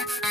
you